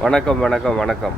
வணக்கம் வணக்கம் வணக்கம்.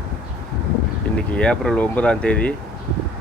இன்றைக்கி ஏப்ரல் ஒன்பதாம் தேதி.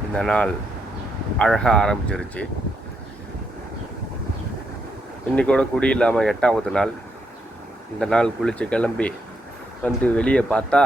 இந்த நாள் அழகாக ஆரம்பிச்சிருச்சு. இன்றைக்கோட குடி இல்லாமல் எட்டாவது நாள். இந்த நாள் குளித்து கிளம்பி வந்து வெளியே பார்த்தா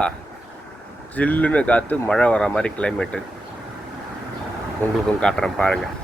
ஜில்லுன்னு காற்று மழை வர மாதிரி கிளைமேட்டு உங்களுக்கும் காட்டுறேன் பாருங்கள்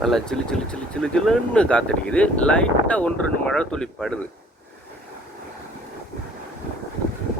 நல்லா சில்லு சில்லு சில்லு சிலு சிலுன்னு காத்தடிக்குது. லைட்டாக ஒன்று ரெண்டு மழை துளி படுது.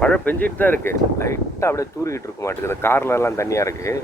மழை பெஞ்சிட்டு தான் இருக்குது லைட்டாக அப்படியே தூரிக்கிட்டு இருக்க மாட்டேங்குது. கார்லலாம் தண்ணியாக இருக்குது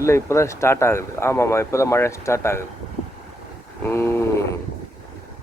இல்லை இப்போ தான் ஸ்டார்ட் ஆகுது. ஆமாம் ஆமாம் இப்போ தான் மழை ஸ்டார்ட் ஆகுது.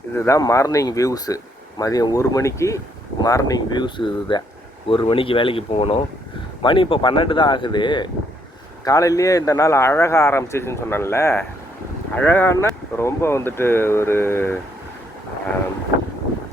இதுதான் மார்னிங் வியூஸு மதியம் ஒரு மணிக்கு மார்னிங் வியூஸ் இதுதான். ஒரு மணிக்கு வேலைக்கு போகணும். மணி இப்போ பன்னெண்டு தான் ஆகுது. காலையிலேயே இந்த நாள் அழகாக ஆரம்பிச்சிருச்சுன்னு சொன்னேன்ல. அழகான ரொம்ப வந்துட்டு ஒரு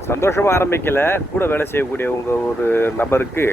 சந்தோஷமாக ஆரம்பிக்கலை ஆரம்பிக்கல. கூட வேலை செய்யக்கூடிய உங்கள் ஒரு நபருக்கு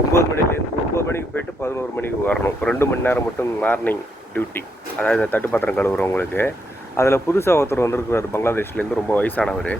ஒம்பது மணிலேருந்து ஒம்பது மணிக்கு போயிட்டு பதினோரு மணிக்கு வரணும். ரெண்டு மணி நேரம் மட்டும் மார்னிங் டியூட்டி அதாவது இந்த தட்டுப்பாத்திரம் கழுவுறவங்களுக்கு. அதில் புதுசாக ஒருத்தர் வந்திருக்கிறார் பங்களாதேஷ்லேருந்து ரொம்ப வயசானவர்.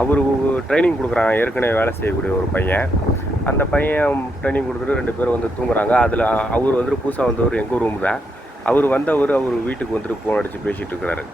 அவர் ட்ரைனிங் கொடுக்குறாங்க. ஏற்கனவே வேலை செய்யக்கூடிய ஒரு பையன். அந்த பையன் ட்ரைனிங் கொடுத்துட்டு ரெண்டு பேரும் வந்து தூங்குறாங்க. அதில் அவர் வந்துட்டு புதுசாக வந்தவர் எங்கள் ரூம் தான். அவர் வந்தவர் அவர் வீட்டுக்கு வந்துட்டு ஃபோன் அடித்து பேசிகிட்டு இருக்கிறாரு.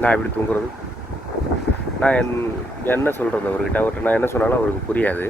நான் எப்படி தூங்குறது? நான் என் என்ன சொல்கிறது அவர்கிட்ட? அவர்கிட்ட நான் என்ன சொன்னாலும் அவருக்கு புரியாது.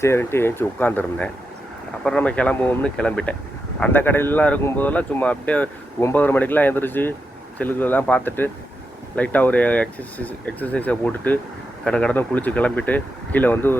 சரின்ட்டு ஏஞ்சி உட்காந்துருந்தேன் அப்புறம் நம்ம கிளம்புவோம்னு கிளம்பிட்டேன். அந்த கடையிலலாம் இருக்கும்போதெல்லாம் சும்மா அப்படியே ஒம்பதரை மணிக்கெலாம் எழுந்திரிச்சு செல்லுகளெல்லாம் பார்த்துட்டு லைட்டாக ஒரு எக்ஸசைஸ் எக்ஸசைஸை போட்டுட்டு கடை கடந்த குளித்து கிளம்பிட்டு கீழே வந்து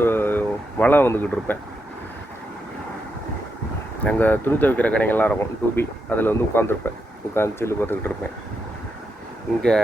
மழை வந்துக்கிட்டு இருப்பேன். அங்கே துணி துவைக்கிற கடைகள்லாம் இருக்கும். டூபி. அதில் வந்து உட்காந்துருப்பேன் உட்காந்து சில்லு பார்த்துக்கிட்டு இருப்பேன். இங்கே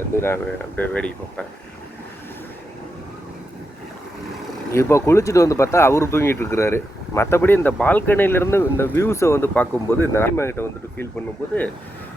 வந்து நான் அப்படியே வேடிக்கை பார்ப்பேன். இப்போ குளிச்சுட்டு வந்து பார்த்தா அவர் தூங்கிட்டு இருக்கிறாரு. மற்றபடி இந்த பால்கனிலேருந்து இந்த வியூஸை வந்து பார்க்கும்போது இந்த கிட்ட வந்துட்டு ஃபீல் பண்ணும்போது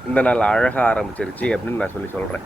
இந்த நாள் அழகாக ஆரம்பிச்சிருச்சு அப்படின்னு நான் சொல்லி சொல்கிறேன்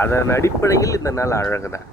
அதன் அடிப்படையில் இந்த நாள் அழகு தான்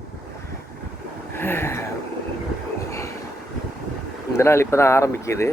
இந்த நாள் இப்போ தான் ஆரம்பிக்குது.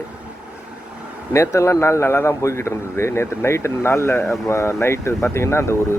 நேற்றெல்லாம் நாள் நல்லா தான் போய்கிட்டு இருந்தது நேற்று நைட்டு நாளில் நைட்டு பார்த்தீங்கன்னா அந்த ஒரு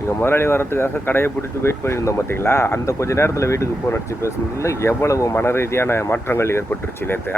எங்கள் முதலாளி வரத்துக்காக கடையை பிடிச்சி வெயிட் பண்ணியிருந்தோம் பார்த்தீங்களா அந்த கொஞ்ச நேரத்தில் வீட்டுக்கு ஃபோன் அடிச்சு பேசுனதுல எவ்வளவு மன ரீதியான மாற்றங்கள் ஏற்பட்டுருச்சு நேற்று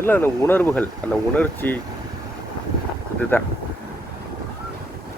இல்லை அந்த உணர்வுகள் அந்த உணர்ச்சி இதுதான்.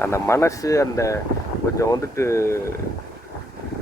அந்த மனசு அந்த கொஞ்சம் வந்துட்டு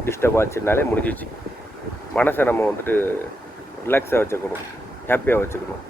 டிஸ்டர்ப் ஆச்சுனாலே முடிஞ்சிச்சு மனசை நம்ம வந்துட்டு ரிலாக்ஸாக வச்சுக்கணும் ஹாப்பியாக வச்சுக்கணும்.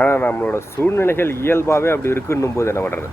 ஆனால் நம்மளோட சூழ்நிலைகள் இயல்பாகவே அப்படி இருக்குன்னும் போது என்ன பண்ணுறது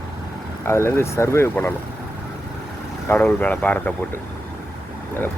அதுலேருந்து சர்வே பண்ணணும். கடவுள் மேலே பாரத்தை போட்டு.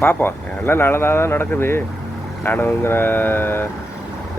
பார்ப்போம் எல்லாம் நல்லதாக தான் நடக்குது. நானுங்கிற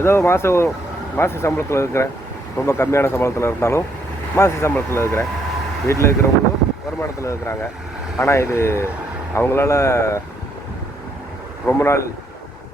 ஏதோ மாதம் மாத சம்பளத்தில் இருக்கிறேன். ரொம்ப கம்மியான சம்பளத்தில் இருந்தாலும் மாத சம்பளத்தில் இருக்கிறேன். வீட்டில் இருக்கிறவங்களும் வருமானத்தில் இருக்கிறாங்க. ஆனால் இது அவங்களால ரொம்ப நாள்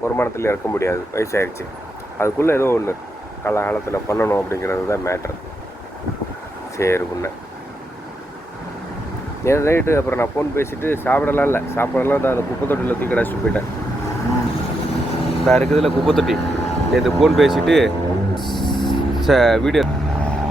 வருமானத்தில் இருக்க முடியாது. வயசாயிருச்சு. அதுக்குள்ளே ஏதோ ஒன்று காலகாலத்தில் பண்ணணும் அப்படிங்கிறது தான் மேட்ரு சரி உன்ன. நேற்று நைட்டு அப்புறம் நான் ஃபோன் பேசிட்டு சாப்பிடலாம் இல்லை. சாப்பிடலாம் தான் அந்த குப்பை தொட்டியில் தூக்கி அடைச்சிட்டு போயிட்டேன். நான் இருக்குதுல குப்பை தொட்டி. நேற்று ஃபோன் பேசிட்டு ச வீடியோ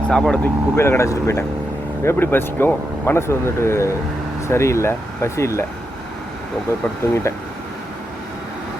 சாப்பாடை தூக்கி குப்பையில் கடைச்சிட்டு போயிட்டேன். எப்படி பசிக்கும்? மனசு வந்துட்டு சரியில்லை பசி இல்லை நான் போய் படுத்து தூங்கிட்டேன்.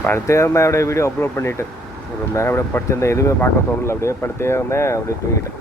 அப்படியே வீடியோ அப்லோட் பண்ணிவிட்டு ஒரு நேரம் அப்படியே படுத்திருந்தேன் எதுவுமே பார்க்க தோணல. அப்படியே படுத்தே இருந்தேன் அப்படியே தூங்கிட்டேன்.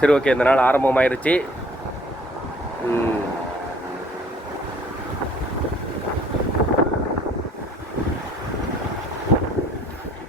சரி ஓகே இந்த நாள் ஆரம்பமாயிருச்சு.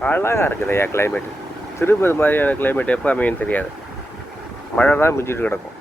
அழகாக இருக்குது ஐயா கிளைமேட் திருப்பதி மாதிரியான கிளைமேட் எப்போ அமையும் தெரியாது. மழை தான் மிஞ்சிட்டு கிடக்கும்.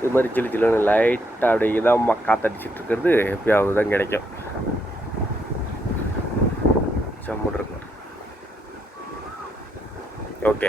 இது மாதிரி சில்லு சில்லுன்னு லைட்டாக அப்படியே இதமாக காற்றடிச்சிட்டு இருக்கிறது எப்பயாவது தான் கிடைக்கும். சம்முன்னு இருக்கும் ஓகே.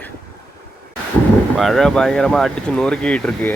மழை பயங்கரமாக அடித்து நொறுக்கிட்டு இருக்கு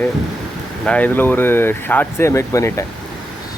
நான் இதில் ஒரு ஷார்ட்ஸே மேக் பண்ணிட்டேன்.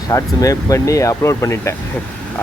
ஷார்ட்ஸ் மேக் பண்ணி அப்லோட் பண்ணிட்டேன்.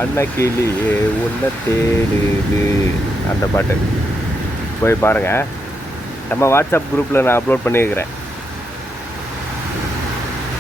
அன்னக்கிளி உன்ன தேடுது. அந்த பாட்டு. போய் பாருங்கள் நம்ம வாட்ஸ்அப் குரூப்பில் நான் அப்லோட் பண்ணியிருக்கிறேன்.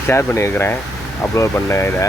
ஷேர் பண்ணியிருக்கிறேன். அப்லோட் பண்ண இதை.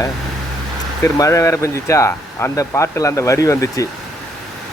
சரி மழை வேறு பெஞ்சிச்சா? அந்த பாட்டில் அந்த வரி வந்துச்சு.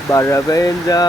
மழை பெஞ்சா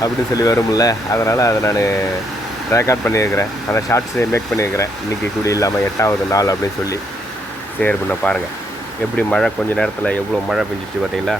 அப்படின்னு சொல்லி வரும்ல அதனால் அதை நான் ரெக்கார்ட் பண்ணியிருக்கிறேன். அந்த ஷார்ட்ஸ் மேக் பண்ணியிருக்கிறேன். இன்றைக்கி கூடி இல்லாமல் எட்டாவது நாள் அப்படின்னு சொல்லி. ஷேர் பண்ண பாருங்கள் எப்படி மழை கொஞ்சம் நேரத்தில் எவ்வளோ மழை பெஞ்சிச்சு பார்த்தீங்களா?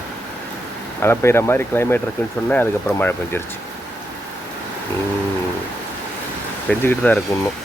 மழை பெய்கிற மாதிரி கிளைமேட் இருக்குன்னு சொன்னேன் அதுக்கப்புறம் மழை பெஞ்சிருச்சு. பெஞ்சிக்கிட்டு தான் இருக்கும் இன்னும்.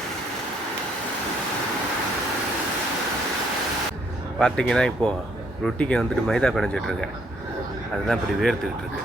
பார்த்தீங்கன்னா இப்போது ரொட்டிக்கு வந்துட்டு மைதா பிணைஞ்சிட்ருக்கேன் அதுதான் இப்படி வேர்த்துக்கிட்டு இருக்கு.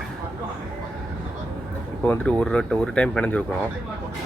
இப்போ வந்துட்டு ஒரு ரொட்டை ஒரு டைம் பிணைஞ்சிருக்கிறோம்.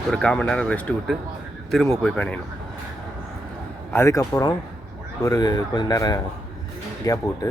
ஒரு கால் மணி நேரம் ரெஸ்ட்டு விட்டு திரும்ப போய் பிணையணும். அதுக்கப்புறம் ஒரு கொஞ்ச நேரம் கேப் விட்டு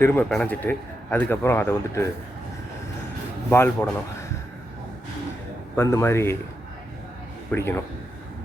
திரும்ப பிணைஞ்சிட்டு அதுக்கப்புறம் அதை வந்துட்டு பால் போடணும். பந்து மாதிரி பிடிக்கணும்.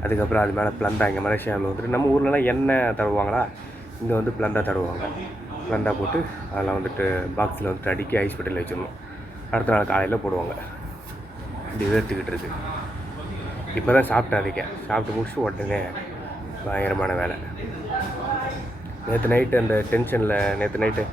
அதுக்கப்புறம் அது மேலே பிளந்தா இங்கே மலேசியாவில் வந்துட்டு நம்ம ஊர்லலாம் எண்ணெய் தடவுவாங்களா? இங்கே வந்து பிளந்தா தடவுவாங்க. வெந்தா போட்டு அதெல்லாம் வந்துட்டு பாக்ஸில் வந்துட்டு அடுக்கி ஐஸ் பெட்டியில் வச்சிடணும். அடுத்த நாள் காலையில் போடுவாங்க. இப்படி வேர்த்துக்கிட்டு இருக்கு. இப்போ தான் சாப்பிட்டேன் அதுக்கே சாப்பிட்டு முடிச்சு உடனே பயங்கரமான வேலை. நேற்று நைட்டு அந்த டென்ஷனில் நேற்று நைட்டு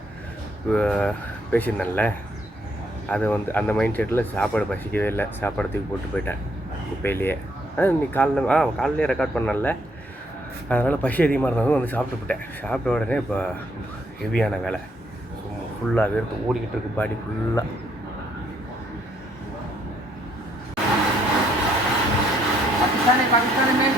பேசியிருந்தேன்ல. அது வந்து அந்த மைண்ட் செட்டில் சாப்பாடு பசிக்கவே இல்லை. சாப்பாடு தூக்கி போட்டு போயிட்டேன். குப்பையிலேயே. ஆ நீ காலைல ஆ காலையிலே ரெக்கார்ட் பண்ணல அதனால் பசி அதிகமாக இருந்தாலும் வந்து சாப்பிட்டுப்பட்டேன் சாப்பிட்ட உடனே இப்போ ஹெவியான வேலை. ஃபுல்லாக வேர்த்து ஓடிக்கிட்டு இருக்கு பாடி ஃபுல்லாக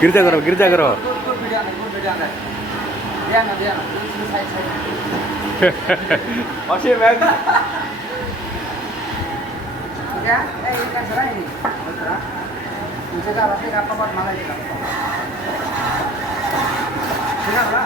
கிரிஜாகரம் கிரிஜாகரம் பசி வேண்டாம் बोले गिरजा करो गिरजा करो गुड गुड वीडियो है गुड वीडियो है दिया ना दिया ना दूसरी साइड साइड असे मॅग क्या ए ये क्या सरा है नहीं सरा मुझे का बात है आपका बात मांगा लेगा सुना बड़ा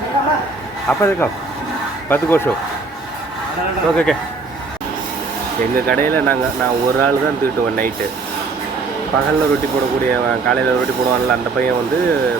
सुना बड़ा அப்போ இருக்கா பத்து கோஷம் ஓகே ஓகே எங்கள் கடையில் நாங்கள் நான் ஒரு ஆள் தான் தூட்டுவேன் நைட்டு பகலில் ரொட்டி போடக்கூடியவன் காலையில் ரொட்டி போடுவான்ல அந்த பையன் வந்து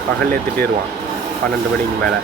பகல்லே திட்டிடுவான் பன்னெண்டு மணிக்கு மேலே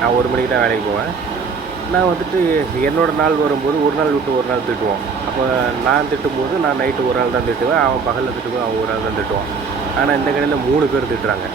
நான் ஒரு மணிக்கு தான் வேலைக்கு போவேன் நான் வந்துட்டு என்னோட நாள் வரும்போது ஒரு நாள் விட்டு ஒரு நாள் திட்டுவோம் அப்போ நான் திட்டும்போது நான் நைட்டு ஒரு ஆள் தான் திட்டுவேன். அவன் பகலில் திட்டுவேன் அவன் ஒரு ஆள் தான் திட்டுவான். ஆனால் இந்த கடையில் மூணு பேர் திட்டுறாங்க.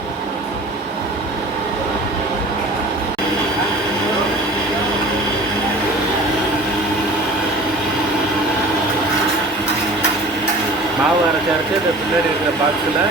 மாவு அரைச்சி அரைச்சி இந்த பின்னாடி இருக்கிற பாக்ஸில்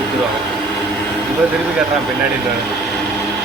ஊற்றுவாங்க இப்போ திரும்பி கட்டுறான் பின்னாடி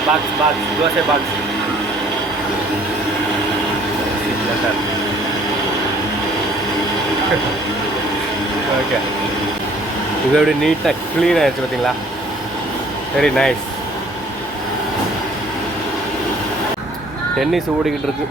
box box dosa box okay இது எப்படி நீட்டாக க்ளீன் ஆயிடுச்சு பார்த்தீங்களா? வெரி நைஸ் டென்னிஸ் ஓடிக்கிட்டு இருக்கு.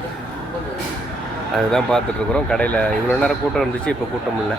அதுதான் பார்த்துட்ருக்குறோம் கடையில் இவ்வளோ நேரம் கூட்டம் இருந்துச்சு இப்போ கூட்டம் இல்லை.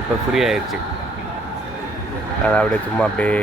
இப்போ ஃப்ரீ ஆயிடுச்சு. அதை அப்படியே சும்மா அப்படியே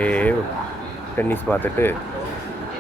டென்னிஸ் பார்த்துட்டு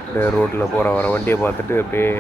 அப்படியே ரோட்டில் போகிற வர வண்டியை பார்த்துட்டு அப்படியே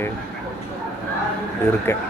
இருக்கேன்.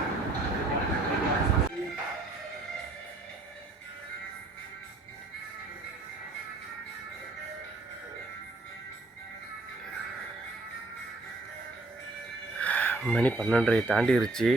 மணி பன்னெண்டரை தாண்டிருச்சு.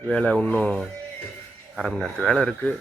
வேலை இன்னும் அரை மணி நேரத்துக்கு வேலை இருக்குது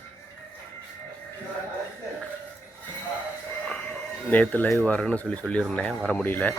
நேற்று லைவ் வரேன்னு சொல்லி சொல்லியிருந்தேன். வர முடியல.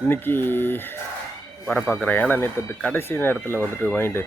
இன்னைக்கு வர பார்க்குறேன். ஏன்னா நேற்று கடைசி நேரத்தில் வந்துட்டு வாங்கிட்டு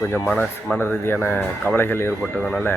கொஞ்சம் மன மன ரீதியான கவலைகள் ஏற்பட்டதுனால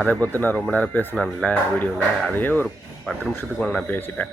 அதை பற்றி நான் ரொம்ப நேரம் பேசினேன்ல வீடியோவில் அதையே ஒரு பத்து நிமிஷத்துக்கு மேலே நான் பேசிட்டேன்.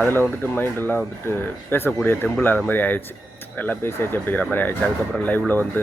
அதில் வந்துட்டு மைண்டெல்லாம் வந்துட்டு பேசக்கூடிய டெம்பிள் அது மாதிரி ஆயிடுச்சு. எல்லாம் பேசியாச்சு அப்படிங்கிற மாதிரி ஆயிடுச்சு. அதுக்கப்புறம் லைவில் வந்து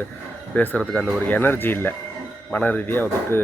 பேசுகிறதுக்கு அந்த ஒரு எனர்ஜி இல்லை. மன ரீதியாக வந்துட்டு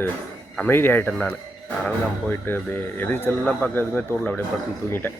அமைதி ஆகிட்டேன் நான். அதனால் நான் போயிட்டு அப்படியே எதுவும் செல்லாம் பார்க்க எதுவுமே தோணல. அப்படியே படுத்து தூங்கிட்டேன்.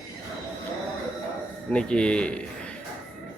இன்னைக்கு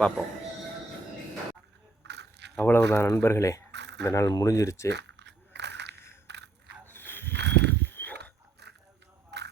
பார்ப்போம். அவ்வளவுதான் நண்பர்களே. இந்த நாள் முடிஞ்சிருச்சு.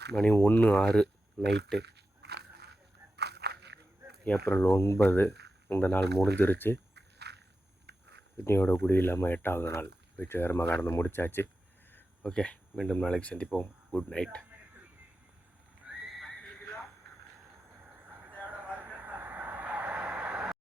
மணி ஒன்று ஆறு நைட்டு. ஏப்ரல் ஒன்பது இந்த நாள் முடிஞ்சிருச்சு. இன்னையோட குடி இல்லாமல் எட்டாவது நாள். வெற்றிகரமாக கடந்து முடிச்சாச்சு. ஓகே மீண்டும் நாளைக்கு சந்திப்போம். Good night.